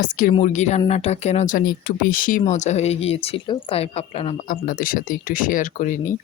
আজকের মুরগি রান্নাটা কেন জানি একটু বেশি মজা হয়ে গিয়েছিল, তাই ভাবলাম আপনাদের সাথে একটু শেয়ার করে নিই।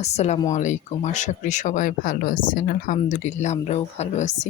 আসসালামু আলাইকুম, আশা করি সবাই ভালো আছেন, আলহামদুলিল্লাহ আমরাও ভালো আছি।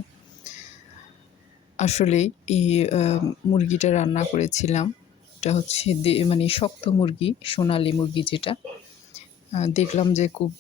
আসলে এই মুরগিটা রান্না করেছিলাম, এটা হচ্ছে মানে শক্ত মুরগি, সোনালি মুরগি যেটা। দেখলাম যে খুব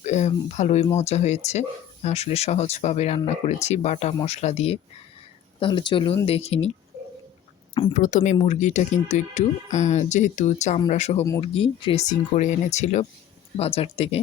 ভালোই মজা হয়েছে, আসলে সহজভাবে রান্না করেছি বাটা মশলা দিয়ে। তাহলে চলুন দেখিনি প্রথমে মুরগিটা কিন্তু একটু যেহেতু চামড়া সহ মুরগি ড্রেসিং করে এনেছিল বাজার থেকে,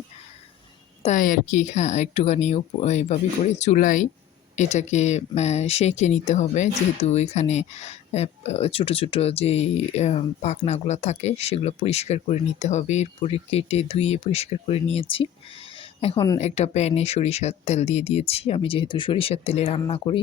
তাই আর কি একটুখানি এইভাবে করে চুলাই এটাকে সেঁকে নিতে হবে। যেহেতু এখানে ছোট ছোট যেই পাখনাগুলো থাকে সেগুলো পরিষ্কার করে নিতে হবে। এরপরে কেটে ধুয়ে পরিষ্কার করে নিয়েছি। এখন একটা প্যানে সরিষার তেল দিয়ে দিয়েছি। আমি যেহেতু সরিষার তেলে রান্না করি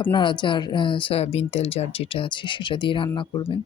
আপনারা যার সয়াবিন তেল যার যেটা আছে সেটা দিয়ে রান্না করবেন।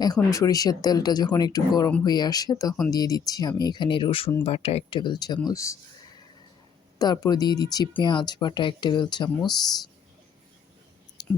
এখন সরিষার তেলটা যখন একটু গরম হয়ে আসে তখন দিয়ে দিচ্ছি আমি এখানে রসুন বাটা এক টেবিল চামচ। তারপর দিয়ে দিচ্ছি পেঁয়াজ বাটা এক টেবিল চামচ।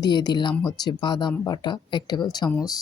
দিয়ে দিলাম হচ্ছে বাদাম বাটা এক টেবিল চামচ।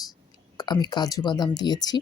আমি কাজু বাদাম দিয়েছি।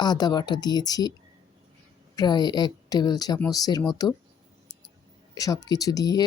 আদা বাটা দিয়েছি। প্রায় এক টেবিল চামচের মতো। সব কিছু দিয়ে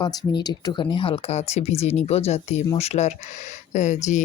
পাঁচ মিনিট একটুখানি হালকা আছে ভিজিয়ে নিব যাতে মশলার যে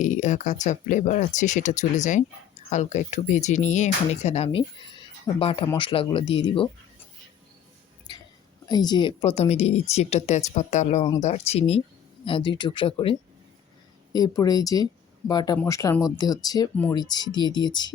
কাঁচা ফ্লেভার আছে সেটা চলে যায়। হালকা একটু ভেজে নিয়ে এখন এখানে আমি বাটা মশলাগুলো দিয়ে দিব। এই যে, প্রথমে দিয়ে দিচ্ছি একটা তেজপাতা, লং, দারচিনি দুই টুকরা করে। এরপরে এই যে, বাটা মশলার মধ্যে হচ্ছে মরিচ দিয়ে দিয়েছি।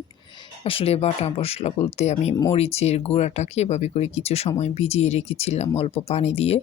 আসলে বাটা মশলা বলতে আমি মরিচের গুঁড়াটাকে এভাবে করে কিছু সময় ভিজিয়ে রেখেছিলাম অল্প পানি দিয়ে।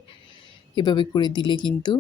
এভাবে করে দিলে কিন্তু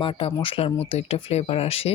বাটা মশলার মতো একটা ফ্লেভার আসে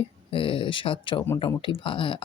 স্বাদটাও মোটামুটি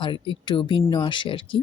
আর একটু ভিন্ন আসে আর কি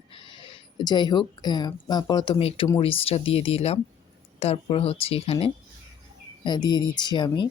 যাই হোক প্রথমে একটু মরিচটা দিয়ে দিলাম। তারপর হচ্ছে এখানে দিয়ে দিচ্ছি আমি।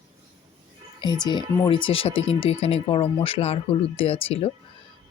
এই যে মরিচের সাথে কিন্তু এখানে গরম মশলা আর হলুদ দেওয়া ছিল।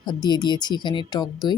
আর দিয়ে দিয়েছি এখানে টক দই।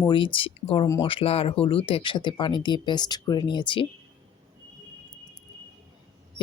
মরিচ, গরম মশলা আর হলুদ একসাথে পানি দিয়ে পেস্ট করে নিয়েছি।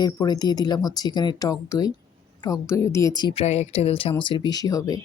এরপরে দিয়ে দিলাম হচ্ছে এখানে টক দই। টক দইও দিয়েছি, প্রায় এক টেবিল চামচের বেশি হবে।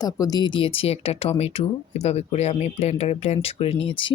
তারপর দিয়ে দিয়েছি একটা টমেটো, এভাবে করে আমি ব্লেন্ডারে ব্লেন্ড করে নিয়েছি।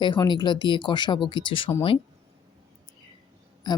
এখন এগুলো দিয়ে কষাবো কিছু সময়।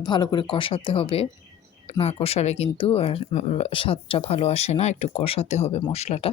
ভালো করে কষাতে হবে। না কষালে কিন্তু স্বাদটা ভালো আসে না, একটু কষাতে হবে মশলাটা।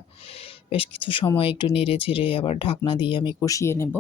বেশ কিছু সময় একটু নেড়ে ঝেড়ে আবার ঢাকনা দিয়ে আমি কষিয়ে নেব।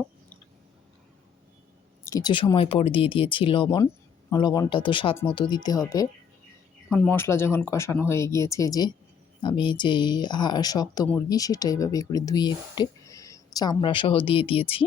কিছু সময় পর দিয়ে দিয়েছি লবণ। লবণটা তো স্বাদ মতো দিতে হবে। এখন মশলা যখন কষানো হয়ে গিয়েছে যে, আমি যে শক্ত মুরগি সেটা এভাবে করে ধুয়ে কুটে চামড়া সহ দিয়ে দিয়েছি।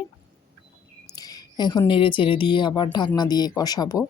এখন নেড়ে চেড়ে দিয়ে আবার ঢাকনা দিয়ে কষাবো।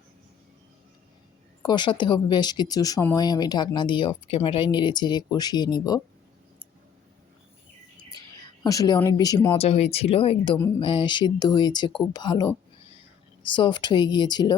কষাতে হবে বেশ কিছু সময় আমি ঢাকনা দিয়ে অফ ক্যামেরায় নেড়ে চেড়ে কষিয়ে নিব। আসলে অনেক বেশি মজা হয়েছিল, একদম সিদ্ধ হয়েছে খুব ভালো সফট হয়ে গিয়েছিল।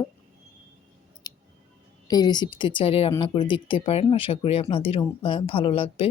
এই রেসিপিতে চাইলে রান্না করে দেখতে পারেন, আশা করি আপনাদেরও ভালো লাগবে।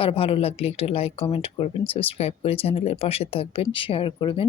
আর ভালো লাগলে একটা লাইক কমেন্ট করবেন সাবস্ক্রাইব করে চ্যানেলের পাশে থাকবেন শেয়ার করবেন।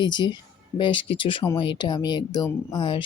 এই যে, বেশ কিছু সময় এটা আমি একদম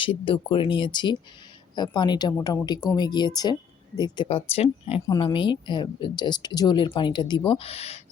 সিদ্ধ করে নিয়েছি পানিটা মোটামুটি কমে গিয়েছে। দেখতে পাচ্ছেন। এখন আমি জাস্ট ঝোলের পানিটা দিব।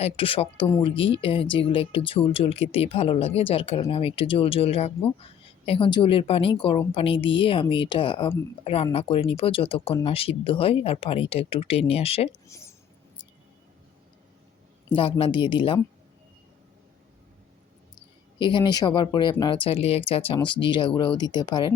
একটু শক্ত মুরগি যেগুলো একটু ঝোল ঝোল খেতে ভালো লাগে, যার কারণে আমি একটু ঝোল ঝোল রাখব। এখন ঝোলের পানি, গরম পানি দিয়ে আমি এটা রান্না করে নিব যতক্ষণ না সিদ্ধ হয় আর পানিটা একটু টেনে আসে। ঢাকনা দিয়ে দিলাম। এখানে সবার পরে আপনারা চাইলে এক চা চামচ জিরা গুঁড়াও দিতে পারেন,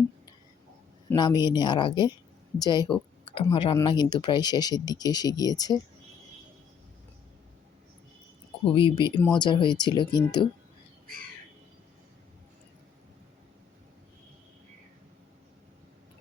নামিয়ে নেওয়ার আগে। যাই হোক। আমার রান্না কিন্তু প্রায় শেষের দিকে এসে গিয়েছে। খুবই মজার হয়েছিল কিন্তু।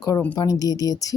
গরম পানি দিয়ে দিয়েছি।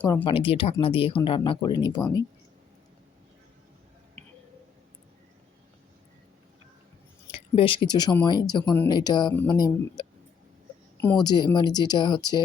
গরম পানি দিয়ে ঢাকনা দিয়ে এখন রান্না করে নিব আমি। বেশ কিছু সময় যখন এটা মানে মজে মানে যেটা হচ্ছে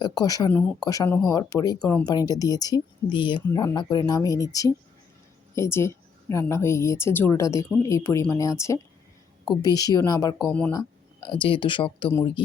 কষানো কষানো হওয়ার পরে গরম পানিটা দিয়েছি, দিয়ে এখন রান্না করে নামিয়ে নিচ্ছি। এই যে রান্না হয়ে গিয়েছে, ঝোলটা দেখুন এই পরিমাণে আছে। খুব বেশিও না, আবার কমও না, যেহেতু শক্ত মুরগি।